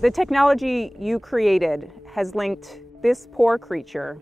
The technology you created has linked this poor creature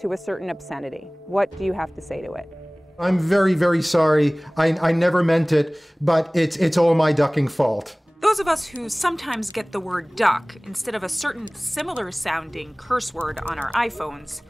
to a certain obscenity. What do you have to say to it? I'm very, very sorry. I, I never meant it, but it's, it's all my ducking fault. Those of us who sometimes get the word duck instead of a certain similar sounding curse word on our iPhones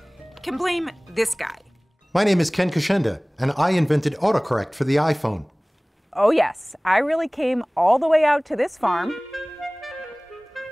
can blame this guy. My name is Ken Kocienda, and I invented autocorrect for the iPhone. Oh, yes, I really came all the way out to this farm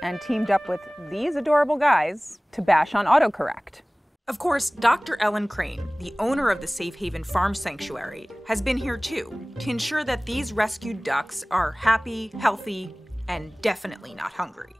and teamed up with these adorable guys to bash on autocorrect. Of course, Dr. Ellen Crane, the owner of the Safe Haven Farm Sanctuary, has been here too to ensure that these rescued ducks are happy, healthy, and definitely not hungry.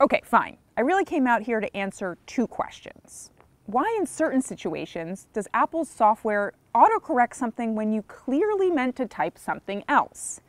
Okay, fine. I really came out here to answer two questions. Why, in certain situations, does Apple's software autocorrect something when you clearly meant to type something else?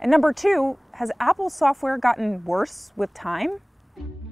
And number two, has Apple software gotten worse with time?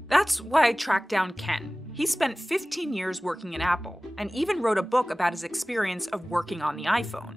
That's why I tracked down Ken. He spent 15 years working in Apple and even wrote a book about his experience of working on the iPhone.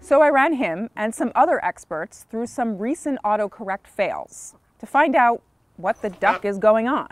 So I ran him and some other experts through some recent autocorrect fails to find out what the duck is going on.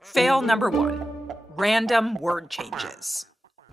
Fail number one random word changes.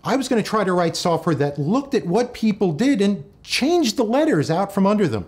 I was going to try to write software that looked at what people did and changed the letters out from under them.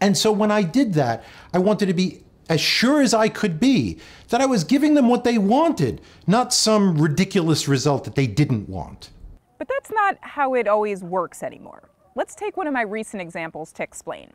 And so when I did that, I wanted to be as sure as I could be that I was giving them what they wanted, not some ridiculous result that they didn't want. But that's not how it always works anymore. Let's take one of my recent examples to explain.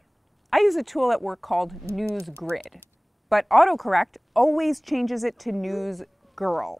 I use a tool at work called News Grid, but autocorrect always changes it to NewsGirl.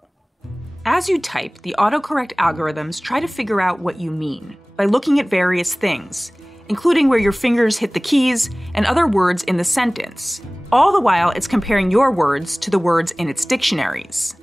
As you type, the autocorrect algorithms try to figure out what you mean by looking at various things, including where your fingers hit the keys and other words in the sentence. All the while, it's comparing your words to the words in its dictionaries.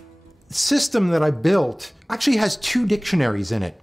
The system that I built actually has two dictionaries in it.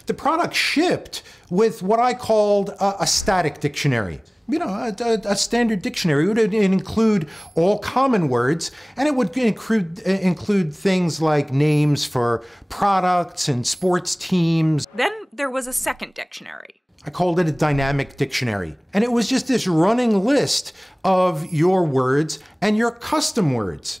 The product shipped with what I called a, a static dictionary. You know, a, a, a, standard dictionary it would include all common words, and it would include include things like names for products and sports teams. Then there was a second dictionary. I called it a dynamic dictionary. And it was just this running list of your words and your custom words.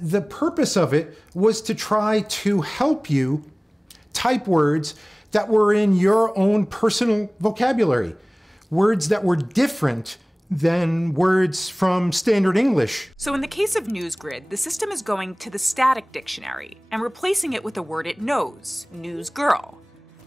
The purpose of it was to try to help you type words that were in your own personal vocabulary, words that were different than words from standard English. So in the case of NewsGrid, the system is going to the static dictionary and replacing it with a word it knows, newsgirl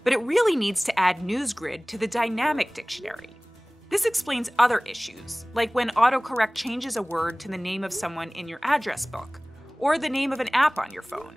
but it really needs to add NewsGrid to the dynamic dictionary. This explains other issues, like when autocorrect changes a word to the name of someone in your address book, or the name of an app on your phone.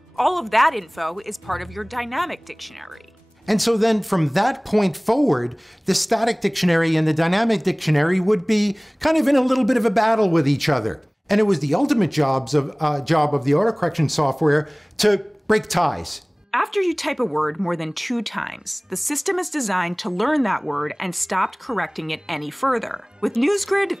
All of that info is part of your dynamic dictionary. And so then from that point forward, the static dictionary and the dynamic dictionary would be kind of in a little bit of a battle with each other. And it was the ultimate jobs of, uh, job of the autocorrection software to break ties, after you type a word more than two times, the system is designed to learn that word and stopped correcting it any further. With NewsGrid,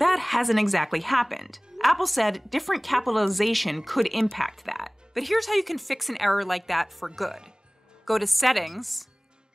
that hasn't exactly happened. Apple said different capitalization could impact that. But here's how you can fix an error like that for good. Go to Settings,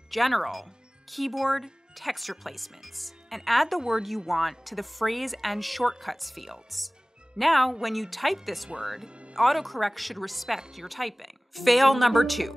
General, Keyboard, Text Replacements, and add the word you want to the phrase and shortcuts fields. Now, when you type this word, autocorrect should respect your typing. Fail number two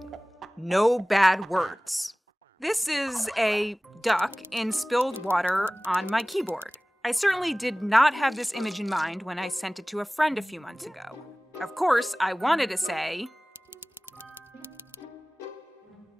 no bad words. This is a duck in spilled water on my keyboard. I certainly did not have this image in mind when I sent it to a friend a few months ago. Of course, I wanted to say,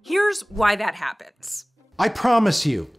Here's why that happens. I promise you,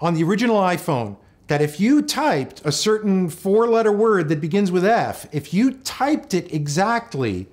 on the original iPhone, that if you typed a certain four letter word that begins with F, if you typed it exactly,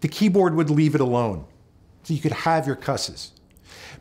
the keyboard would leave it alone. So you could have your cusses.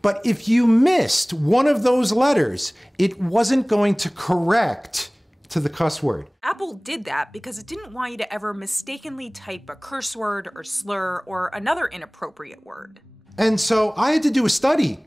But if you missed one of those letters, it wasn't going to correct to the cuss word. Apple did that because it didn't want you to ever mistakenly type a curse word or slur or another inappropriate word. And so I had to do a study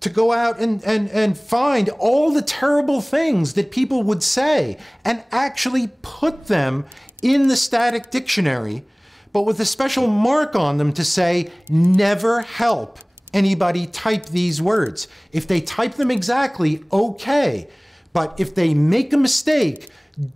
to go out and, and, and find all the terrible things that people would say and actually put them in the static dictionary but with a special mark on them to say, never help anybody type these words. If they type them exactly, okay. But if they make a mistake,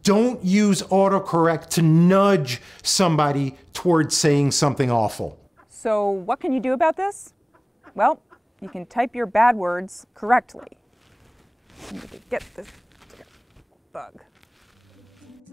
don't use autocorrect to nudge somebody towards saying something awful. So, what can you do about this? Well, you can type your bad words correctly. Get this bug.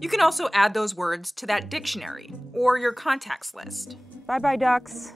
You can also add those words to that dictionary or your contacts list. Bye bye, ducks.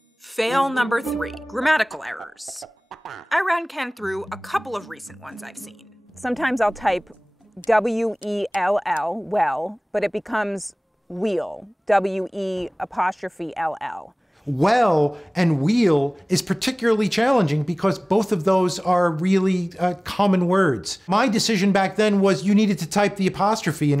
Fail number three grammatical errors. I ran Ken through a couple of recent ones I've seen. Sometimes I'll type W E L L, well, but it becomes wheel, W E apostrophe L L. Well and wheel is particularly challenging because both of those are really uh, common words. My decision back then was you needed to type the apostrophe in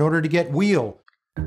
order to get wheel.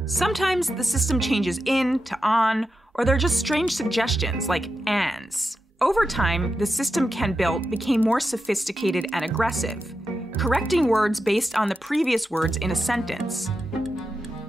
Sometimes the system changes in to on, or they're just strange suggestions like ands. Over time, the system Ken built became more sophisticated and aggressive, correcting words based on the previous words in a sentence.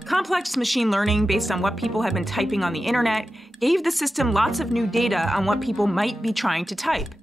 Complex machine learning based on what people have been typing on the internet gave the system lots of new data on what people might be trying to type.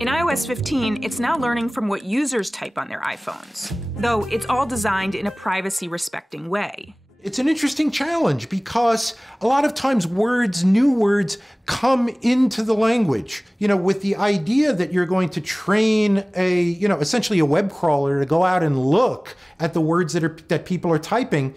In iOS 15, it's now learning from what users type on their iPhones, though it's all designed in a privacy respecting way. It's an interesting challenge because a lot of times words, new words, come into the language. You know, with the idea that you're going to train a, you know, essentially a web crawler to go out and look at the words that are that people are typing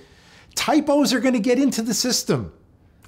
typos are going to get into the system.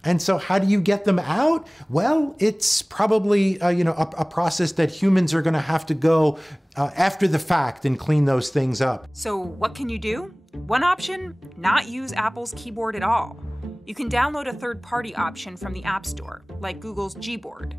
And so, how do you get them out? Well, it's probably uh, you know a, a, process that humans are going to have to go uh, after the fact and clean those things up. So, what can you do? One option: not use Apple's keyboard at all. You can download a third-party option from the App Store, like Google's Gboard.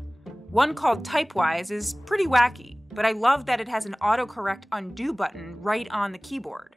One called Typewise is pretty wacky, but I love that it has an autocorrect undo button right on the keyboard.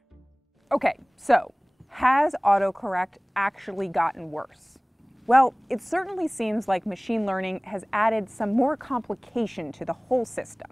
Okay, so has autocorrect actually gotten worse? Well, it certainly seems like machine learning has added some more complication to the whole system.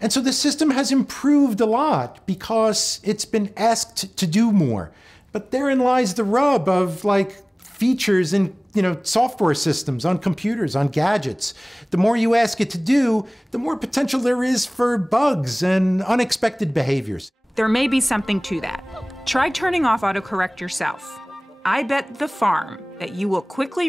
And so the system has improved a lot because it's been asked to do more. But therein lies the rub of like features in you know software systems on computers on gadgets the more you ask it to do the more potential there is for bugs and unexpected behaviors there may be something to that Try turning off autocorrect yourself. I bet the farm that you will quickly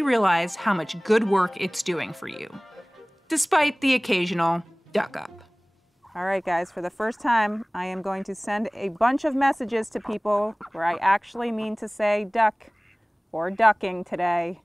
realize how much good work it's doing for you, despite the occasional duck up. All right, guys, for the first time, I am going to send a bunch of messages to people where I actually mean to say duck or ducking today.